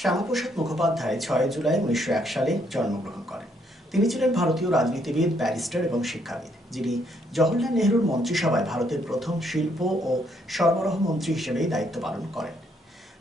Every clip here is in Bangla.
শ্যামাপ্রসাদ মুখোপাধ্যায় ছয় জুলাই উনিশশো এক সালে জন্মগ্রহণ করেন তিনি ছিলেন ভারতীয় রাজনীতিবিদ ব্যারিস্টার এবং শিক্ষাবিদ যিনি জওহরলাল নেহরুর মন্ত্রিসভায় ভারতের প্রথম শিল্প ও সরবরাহ মন্ত্রী হিসেবেই দায়িত্ব পালন করেন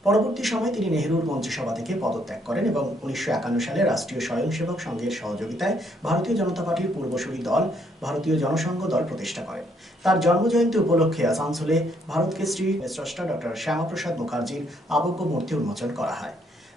পরবর্তী সময়ে তিনি নেহরুর মন্ত্রিসভা থেকে পদত্যাগ করেন এবং উনিশশো সালে রাষ্ট্রীয় স্বয়ংসেবক সংঘের সহযোগিতায় ভারতীয় জনতা পার্টির পূর্বসূরি দল ভারতীয় জনসংঘ দল প্রতিষ্ঠা করেন তার জন্মজয়ন্তী উপলক্ষে আসানসোলে ভারতকে শ্রী স্রষ্টা ডক্টর শ্যামাপ্রসাদ মুখার্জির আবক্য মূর্তি উন্মোচন করা হয়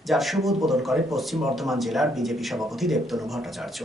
যার শুভ উদ্বোধন করেন পশ্চিম বর্ধমান জেলার বিজেপি সভাপতি দেবতনু ভট্টাচার্য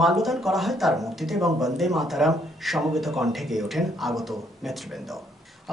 মাল্যদান করা হয় তার মূর্তিতে এবং বন্দে মাতারাম সমবেত কণ্ঠে গেয়ে ওঠেন আগত নেতৃবৃন্দ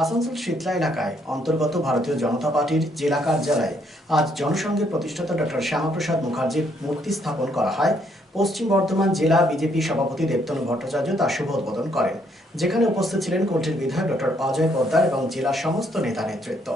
আসানসোল শীতলা এলাকায় অন্তর্গত ভারতীয় জনতা পার্টির জেলা কার্যালয়ে আজ জনসংঘের প্রতিষ্ঠাতা ডক্টর শ্যামাপ্রসাদ মুখার্জির মূর্তি স্থাপন করা হয় পশ্চিম বর্ধমান জেলা বিজেপি সভাপতি দেবতনু ভট্টাচার্য তার শুভ উদ্বোধন করেন যেখানে উপস্থিত ছিলেন কোর্টের বিধায়ক ডক্টর অজয় পদ্মার এবং জেলার সমস্ত নেতা নেতৃত্ব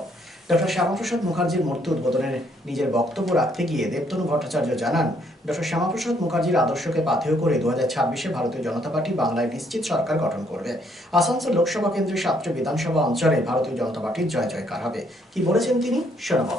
ডক্টর শ্যামাপ্রসাদ মুখার্জির মূর্তি উদ্বোধনের নিজের বক্তব্য রাখতে গিয়ে দেবতনু ভট্টাচার্য জানান ডক্টর শ্যামাপ্রসাদ মুখার্জির আদর্শকে পাথেয় করে দু হাজার ছাব্বিশে ভারতীয় জনতা পার্টি বাংলায় নিশ্চিত সরকার গঠন করবে আসানসোল লোকসভা কেন্দ্রের সাতটি বিধানসভা অঞ্চলে ভারতীয় জনতা পার্টির জয় জয়কার হবে কি বলেছেন তিনি শোনাব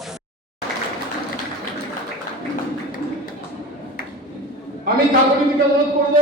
আমি কাকুলিকে অনুরোধ করব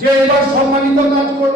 যে এবার সম্মানিত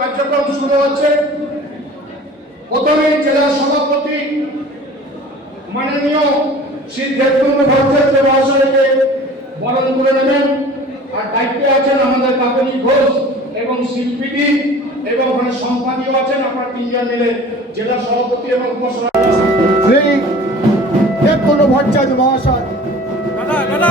কার্যক্রম শুরু হচ্ছে প্রথমে জেলা সভাপতি মাননীয় শ্রী দেবকুণ্ড ভট্টাচার্য মহাশয়কে বরণ করে নেবেন আর দায়িত্বে আছেন আমাদের কাকলি ঘোষ এবং শিল্পীটি এবং ওখানে সম্পাদীয় আছেন আপনার তিনজন মিলে জেলা সভাপতি এবং উপসভাপতি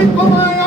Vem, Comanha!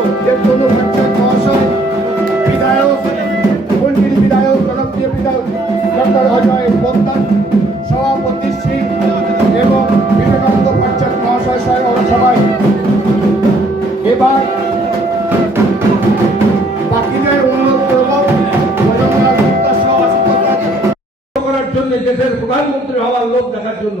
জন্য দেশের প্রধানমন্ত্রী হওয়ার লোক দেখার জন্য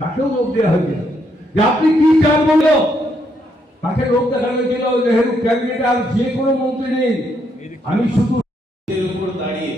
তাকেও লোক দেওয়া হয়েছিল যে আপনি কি চান বলল তাকে লোক দেখা হয়েছিল নেহেরু ক্যাবিনেট আর যে কোনো মন্ত্রী নেই আমি শুধু উপর দাঁড়িয়ে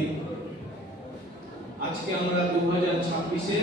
আজকে আমরা দু হাজার ছাব্বিশে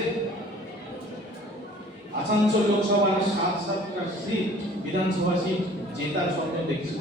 আসানসোল লোকসভার সাত সাতটা সিট বিধানসভা সিট জেতার স্বপ্ন দেখছি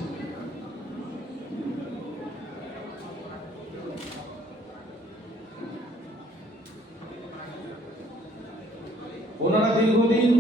দীর্ঘদিন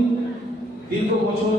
দীর্ঘ বছর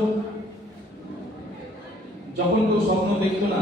যখন কেউ স্বপ্ন দেখত না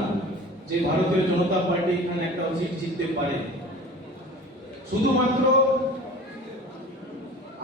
যে ভারতীয় জনতা পার্টি এখানে একটা সিট জিততে পারে শুধুমাত্র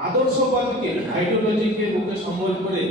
আদর্শবাদকে আইডিওলজিকে বুকে সম্বল করে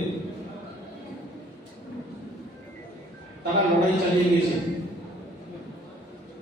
তারা লড়াই চালিয়ে গিয়েছে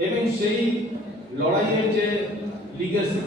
এবং সেই লড়াইয়ের যে লিগেসি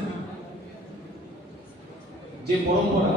যে পরম্পরা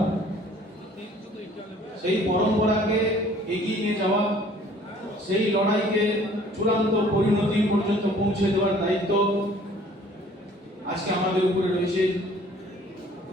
সেই পরম্পরাকে এগিয়ে নিয়ে যাওয়া সেই লড়াইকে চূড়ান্ত পরিণতি পর্যন্ত পৌঁছে দেওয়ার দায়িত্ব আজকে আমাদের উপরে রয়েছে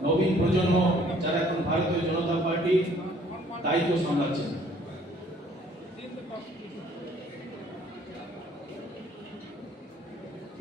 নবীন প্রজন্ম যারা এখন ভারতীয় জনতা পার্টি দায়িত্ব সামলাচ্ছেন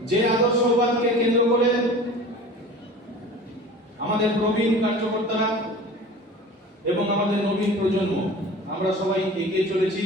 যে আদর্শবাদকে কেন্দ্র করে আমাদের প্রবীণ কার্যকর্তারা এবং আমাদের নবীন প্রজন্ম আমরা সবাই এগিয়ে চলেছি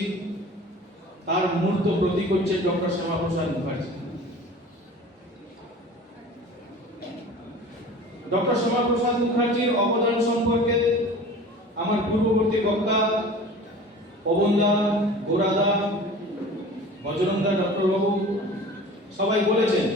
তার মূর্ত প্রতীক হচ্ছে ডক্টর শ্যামা প্রসাদ মুখার্জি ডক্টর শ্যামা প্রসাদ মুখার্জির অবদান সম্পর্কে আমার পূর্ববর্তী বক্তা অবন্দা গোরাদা বজরন্দা বাবু সবাই বলেছেন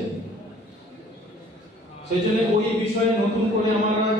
সেই জন্য ওই বিষয়ে নতুন করে আমার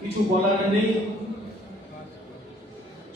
কিছু বলার নেই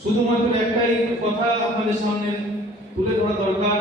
শুধুমাত্র একটাই কথা আপনাদের সামনে তুলে ধরা দরকার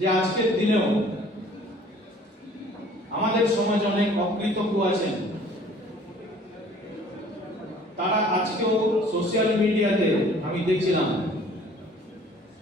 যে আজকের দিনেও আমাদের সমাজ অনেক অকৃতজ্ঞ আছেন তারা আজকেও সোশ্যাল মিডিয়াতে আমি দেখছিলাম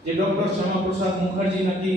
যে ডক্টর শ্যামাপ্রসাদ মুখার্জি নাকি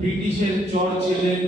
ব্রিটিশের চর ছিলেন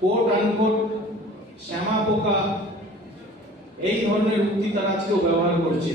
কোট আনকোট শ্যামা পোকা এই ধরনের উক্তি তারা আজকেও ব্যবহার করছে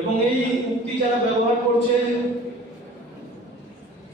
এবং এই উক্তি যারা ব্যবহার করছে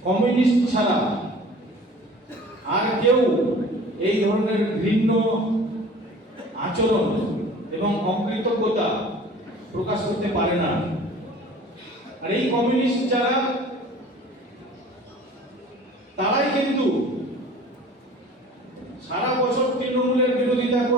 কমিউনিস্ট ছাড়া আর কেউ এই ধরনের ঘৃণ্য আচরণ এবং অকৃতজ্ঞতা প্রকাশ করতে পারে না আর এই কমিউনিস্ট যারা তারাই কিন্তু সারা বছর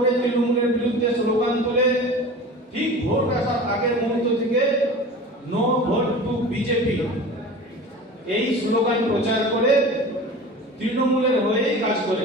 করে তৃণমূলের বিরুদ্ধে স্লোগান তোলে ঠিক ভোট আসার আগের মুহূর্ত থেকে নো ভোট টু বিজেপি এই স্লোগান প্রচার করে তৃণমূলের হয়েই কাজ করে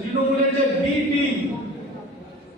তৃণমূলের যে বি টিম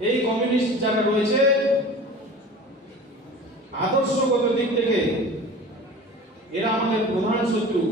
এই কমিউনিস্ট যারা রয়েছে আদর্শগত দিক থেকে এরা আমাদের প্রধান শত্রু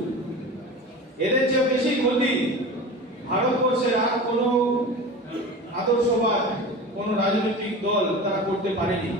এদের যে বেশি ক্ষতি ভারতবর্ষের আর কোনো আদর্শবাদ কোন রাজনৈতিক দল তারা করতে পারেনি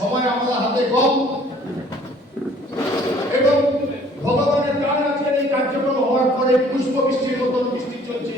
সময় আমাদের হাতে কম এবং ভগবানের এই কার্যক্রম হওয়ার পরে পুষ্প বৃষ্টির মতন বৃষ্টি চলছে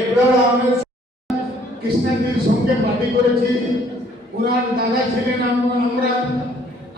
এবার সঙ্গে পার্টি করেছি ওনার দাদা ছিলেন আমরা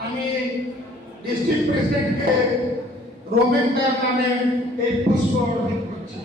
আমি ডিস্ট্রিক্ট প্রেসিডেন্টকে রোমেন্টার নামে এই পুষ্প অর্পিত করছি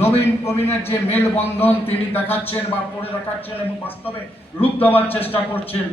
নবীন প্রবীণের যে মেলবন্ধন তিনি দেখাচ্ছেন বা পড়ে দেখাচ্ছেন এবং বাস্তবে রূপ দেওয়ার চেষ্টা করছেন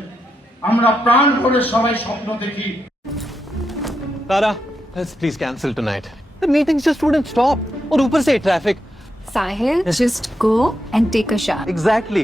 আমরা প্রাণ ভরে সবাই স্বপ্ন দেখি তারা please cancel tonight The meetings just just wouldn't stop Upar উপর সে traffic yes. Just go and take a shot exactly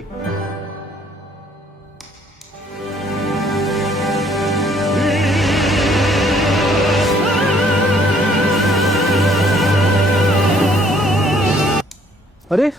Arey,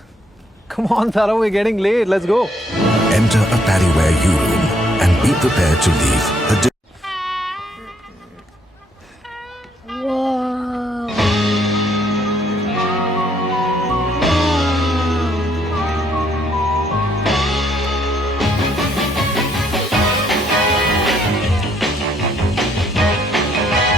come on, Tara, we're getting late. Let's go. Enter a where you room and be prepared to leave a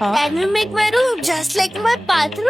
and you make my room just like my bathroom?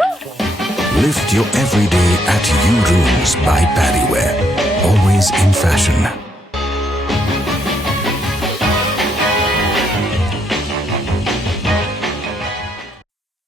Lift your everyday at You Rooms by Paddyware. Always in fashion.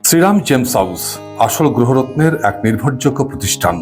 Shriram gems house আসল গ্রহরত্নের এক নির্ভরযোগ্য প্রতিষ্ঠান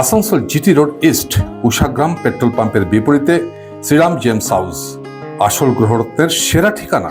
Asansol GT road east Ushagram petrol পাম্পের বিপরীতে শ্রীরাম জেমস হাউস আসল গ্রহরত্নের সেরা ঠিকানা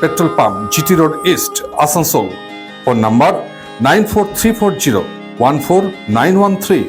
Petrol Pump, GT Road East, Asansol. Phone number 94340 14913.